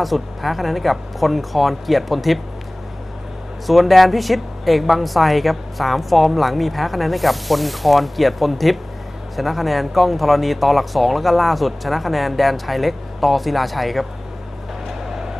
าสุดแพ้คะแนนให้กับคนคอนเกียรติพลทิพย์ส่วนแดนพิชิตเอกบางไทรครับสามฟอร์มหลังมีแพ้คะแนนให้กับคนคอนเกียรติพลทิพย์ชนะคะแนนกล้องธรณีต่อหลักสองแล้วก็ล่าสุด ชนะคะแนนแดนชัยเล็กต่อศิลาชัยครับ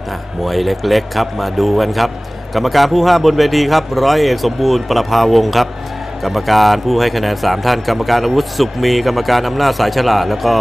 อะมวยเล็กๆครับมาดูกันครับ กรรมการผู้ห้าบนเวทีครับร้อยเอกสมบูรณ์ประภาวงศ์ครับ กรรมการผู้ให้คะแนน 3 ท่าน กรรมการอาวุธสุขมีกรรมการอำนาจสายฉลาด แล้วก็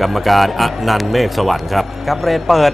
กรรมการอนันต์เมฆสวรรค์ครับครับเรทเปิด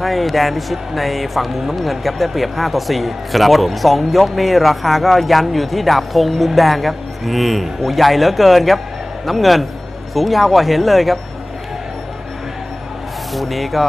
ให้แดนพิชิตในฝั่งมุมน้ำเงินครับได้เปรียบ 5 ต่อ4ครับหมดผม2ยกนี่ราคาก็ยันอยู่ที่ดาบธงมุมแดงครับอืมโอ้ใหญ่เหลือเกินครับ น้ำเงินสูงยาวกว่าเห็นเลยครับคู่นี้ก็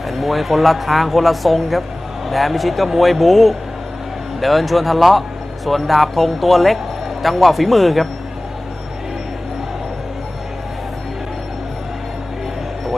เป็นมวยคนละทางคนละทรงครับ แดนพิชิตก็มวยบู๊เดินชวนทะเลาะ ส่วนดาบธงตัวเล็ก จังหวะฝีมือครับ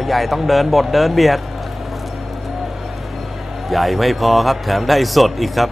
ใหญ่ต้องเดินบทเดินเบียด ใหญ่ไม่พอครับแถมได้สดอีกครับ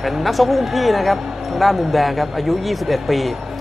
เป็นนักชกรุ่นพี่นะครับทางด้านมุมแดงครับ อายุ 21 ปี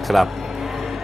ครับ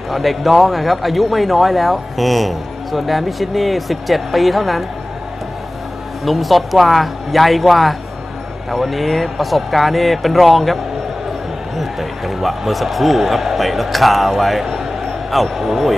ก็เด็กดองอะครับ อายุไม่น้อยแล้ว อืมส่วนแดนพิชิตนี่ 17 ปีเท่านั้น หนุ่มสดกว่าใหญ่กว่า แต่วันนี้ประสบการณ์นี่เป็นรองครับเตะจังหวะเมื่อสักครู่ครับเตะแล้วคาไว้เอ้าโอ้ย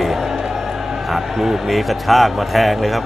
หักลูกนี้กระชากมาแทงเลยครับ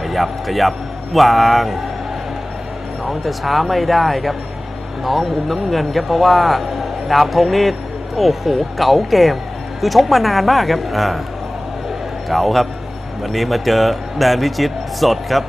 ขยับขยับวาง น้องจะช้าไม่ได้ครับ น้องมุมน้ำเงินครับเพราะว่าดาบธงนี่โอ้โหเก๋าเกม คือชกมานานมากครับอ่าเก๋าครับ วันนี้มาเจอแดนพิชิตสดครับ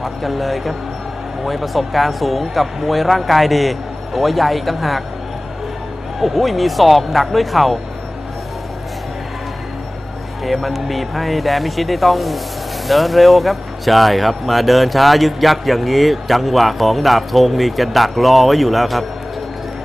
วัดกันเลยครับ มวยประสบการณ์สูงกับมวยร่างกายดี ตัวใหญ่อีกต่างหาก โอ้โหมีศอกดักด้วยเข่าเกมมันบีบให้แดนมิชิตที่ต้องเดินเร็วครับ ใช่ครับมาเดินช้ายึกยักอย่างนี้ จังหวะของดาบธงนี่จะดักรอไว้อยู่แล้วครับ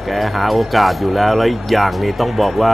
แกหาโอกาสอยู่แล้วแล้วอีกอย่างนี่ต้องบอกว่า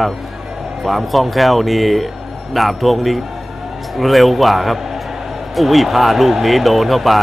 ความคล่องแคล่วนี่ดาบธงนี่เร็วกว่าครับอุ้ยพลาดลูกนี้โดนเข้าไป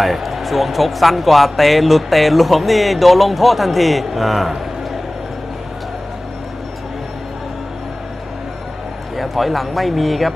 ช่วงชกสั้นกว่าเตะหลุดเตะหลวมนี่โดนลงโทษทันทีอ่า ถอยหลังไม่มีครับ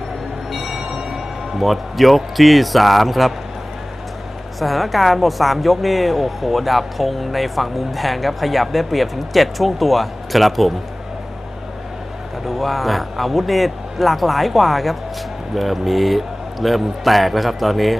หมดยกที่ 3 ครับ สถานการณ์หมด 3 ยกนี่โอ้โห ดาบธงในฝั่งมุมแดงครับขยับได้เปรียบถึง 7 ช่วงตัว ครับผมก็ดูว่านะอาวุธนี่หลากหลายกว่าครับ เริ่มมีเริ่มแตกแล้วครับตอนนี้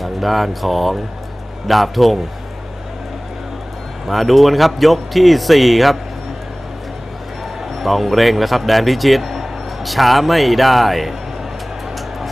ทางด้านของดาบธงมาดูกันครับยกทีสี่4 ครับ ต้องเร่งแล้วครับแดนพิชิต ช้าไม่ได้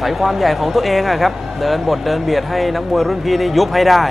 สายความใหญ่ของตัวเองอะครับ เดินบทเดินเบียดให้นักมวยรุ่นพี่นี่ยุบให้ได้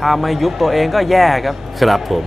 ถ้าไม่ยุบตัวเองก็แย่ครับ ครับผม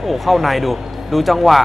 โอ้เข้าในดู ดูจังหวะ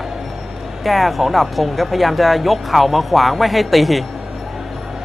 แก้ของดาบธงครับพยายามจะยกเข่ามาขวางไม่ให้ตี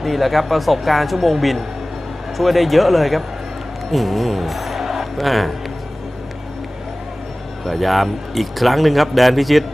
นี่แหละครับประสบการณ์ชั่วโมงบิน ช่วยได้เยอะเลยครับ อืมอ่าพยายามอีกครั้งหนึ่งครับแดนพิชิตแม่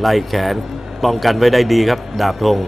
ไล่แขนป้องกันไว้ได้ดีครับ ดาบธง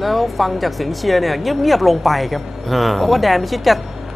แล้วฟังจากเสียงเชียร์เนี่ยเงียบๆลงไปครับอ่าเพราะว่าแดนพิชิตจะ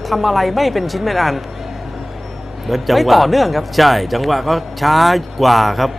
ทำอะไรไม่เป็นชิ้นเป็นอันแล้วจังไม่หวะต่อเนื่องครับ ใช่ จังหวะก็ช้ากว่าครับ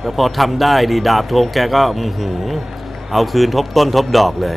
แล้วพอทำได้ดีดาบธงแกก็อือหือ เอาคืนทบต้นทบดอกเลย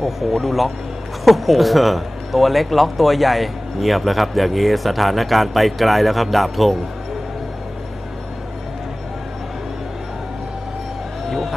โอ้โห ดูล็อกโอ้โหตัวเล็กล็อกตัวใหญ่ เงียบแล้วครับ อย่างนี้สถานการณ์ไปไกลแล้วครับ ดาบธง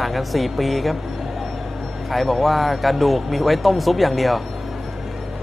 ายุห่างกัน 4 ปีครับ ใครบอกว่ากระดูกมีไว้ต้มซุปอย่างเดียว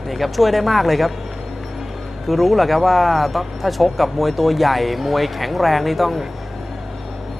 นี่ครับช่วยได้มากเลยครับ คือรู้แหละครับว่าต้องถ้าชกกับมวยตัวใหญ่ มวยแข็งแรงนี่ต้อง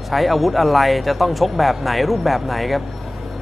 ใช้อาวุธอะไรจะต้องชกแบบไหนรูปแบบไหนครับ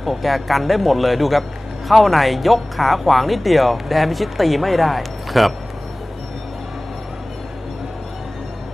โอ้แกกันได้หมดเลยดูครับ เข้าในยกขาขวางนิดเดียว แดนพิชิตตีไม่ได้ครับ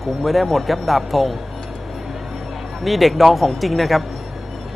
คุมไว้ได้หมดครับดาบธงนี่เด็กดองของจริงนะครับ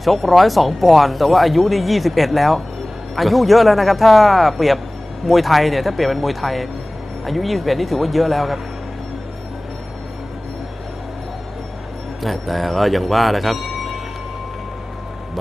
ชกร้อยสองปอนด์แต่ว่าอายุนี่21 แล้ว อายุเยอะแล้วนะครับ ถ้าเปรียบมวยไทยเนี่ยถ้าเปรียบเป็นมวยไทย อายุ 21 นี่ถือว่าเยอะแล้วครับ แต่ก็ยังว่าแหละครับ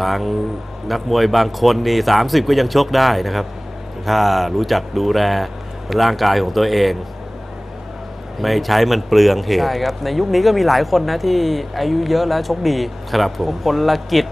บางนักมวยบางคนนี่ 30 ก็ยังชกได้นะครับ ถ้ารู้จักดูแลร่างกายของตัวเองไม่ใช้มันเปลืองเหตุใช่ครับ ในยุคนี้ก็มีหลายคนนะที่อายุเยอะแล้วชกดี ครับผพวมกพลกิจ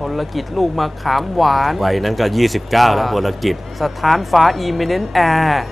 พลกิจลูกมาขามหวาน วัยนั้นก็ 29 แล้วอ่าพลกิจ สถานฟ้าอีเมเนนแอร์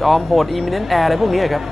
จอมโหดอีเมเนนแอร์อะไรพวกนี้ครับ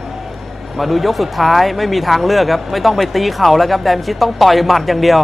มาดูยกสุดท้ายไม่มีทางเลือกครับ ไม่ต้องไปตีเข่าแล้วครับ แดนชิตต้องต่อยหมัดอย่างเดียว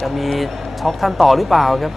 จะมีช็อกท่านต่อหรือเปล่าครับ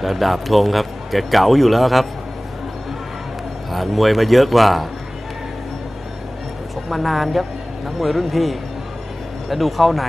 แล้วดาบธงครับ แกเก๋าอยู่แล้วครับ ผ่านมวยมาเยอะกว่าชกมานานครับนักมวยรุ่นพี่ แล้วดูเข้าใน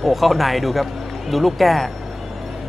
โอ้เข้าในดูครับ ดูลูกแก้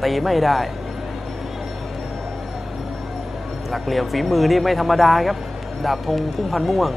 ตีไม่ได้ หลักเหลี่ยมฝีมือนี่ไม่ธรรมดาครับ ดาบธงพุ่มพันธ์ม่วง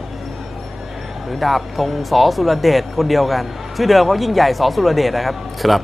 หรือดาบธงสอสุรเดชคนเดียวกัน ชื่อเดิมเขายิ่งใหญ่สอสุรเดชนะครับ ครับ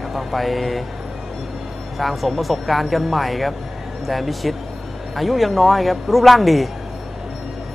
ก็ต้องไปสร้างสมประสบการณ์กันใหม่ครับ แดนพิชิต อายุยังน้อยครับ รูปร่างดี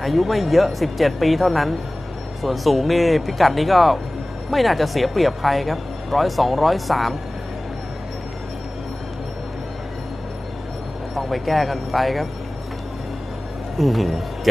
อายุไม่เยอะ 17 ปีเท่านั้น ส่วนสูงนี่พิกัดนี้ก็ไม่น่าจะเสียเปรียบใครครับร้อยสองร้อยสามต้องไปแก้กันไปครับอื้อหือแก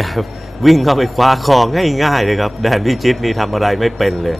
วิ่งเข้าไปคว้าคอง่ายๆเลยครับ แดนพิชิตนี่ทำอะไรไม่เป็นเลย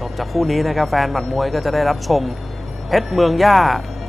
จบจากคู่นี้นะครับ แฟนหมัดมวยก็จะได้รับชม เพชรเมืองย่า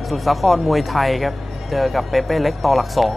สุดสาครมวยไทยครับ เจอกับเปเป้เล็กต่อหลักสอง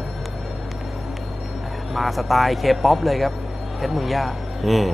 มาสไตล์เคป๊อปเลยครับ เพชรเมืองย่า อืม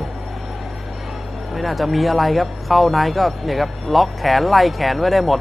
ไม่น่าจะมีอะไรครับ เข้าในก็เนี่ยครับล็อกแขนไล่แขนไว้ได้หมด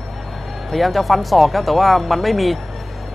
พยายามจะฟันศอกครับแต่ว่ามันไม่มี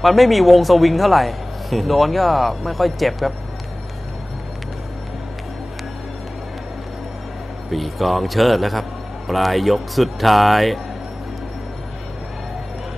มันไม่มีวงสวิงเท่าไหร่ โดนก็ไม่ค่อยเจ็บครับ ปีกองเชิดแล้วครับ ปลายยกสุดท้าย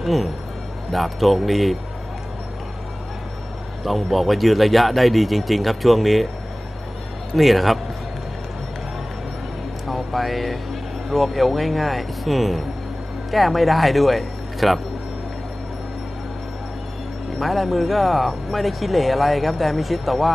อืมดาบธงนี่ต้องบอกว่ายืนระยะได้ดีจริง ๆ ครับช่วงนี้ นี่นะครับเข้า ไปรวบเอวง่ายอืมๆแก้ไม่ได้ด้วย ครับฝีไม้ลายมือก็ไม่ได้คิดเหล่อะไรครับแดนมิชิตแต่ว่า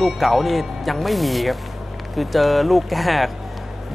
ลูกเก๋านี่ยังไม่มีครับ คือเจอลูกแก้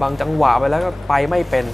บางจังหวะไปแล้วก็ไปไม่เป็น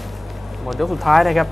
หมดยกสุดท้ายนะครับ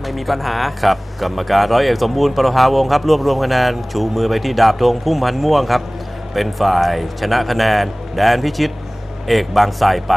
ไม่มีปัญหาครับ กรรมการร้อยเอกสมบูรณ์ประภาวงศ์ครับ รวบรวมคะแนนชูมือไปที่ดาบธงพุ่มพันธ์ม่วงครับ เป็นฝ่ายชนะคะแนน แดนพิชิต เอกบางไทรไป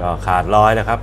ก็ขาดร้อยแล้วครับ